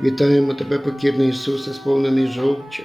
Вітаємо тебе, покірний Ісусе, сповнений жовча,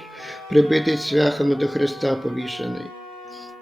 прибитий цвяхами до Христа повішений.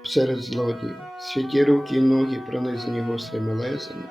Серед злодіїв, святі руки і ноги, пронизані гострими лезами,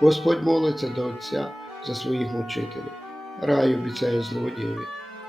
Господь молиться до Отця за своїх мучителів. Рай обіцяє злодієві,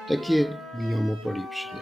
таке в ньому поліпшення.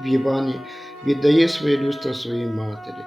В Євані віддає своє люстро своїй матері,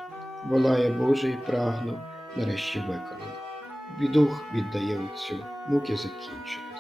волає Боже і прагну, нарешті виконано. І Дух віддає Отцю, муки закінчились.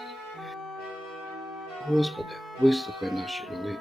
Господи, вислухай наші молитви,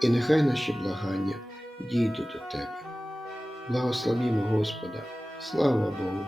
і нехай наші благання дійдуть до Тебе. Благословімо Господа, слава Богу,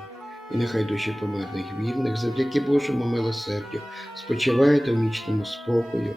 і нехай душі померлих вірних завдяки Божому милосердю спочивають у вічному спокою.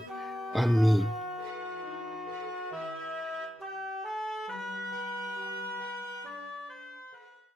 Амінь.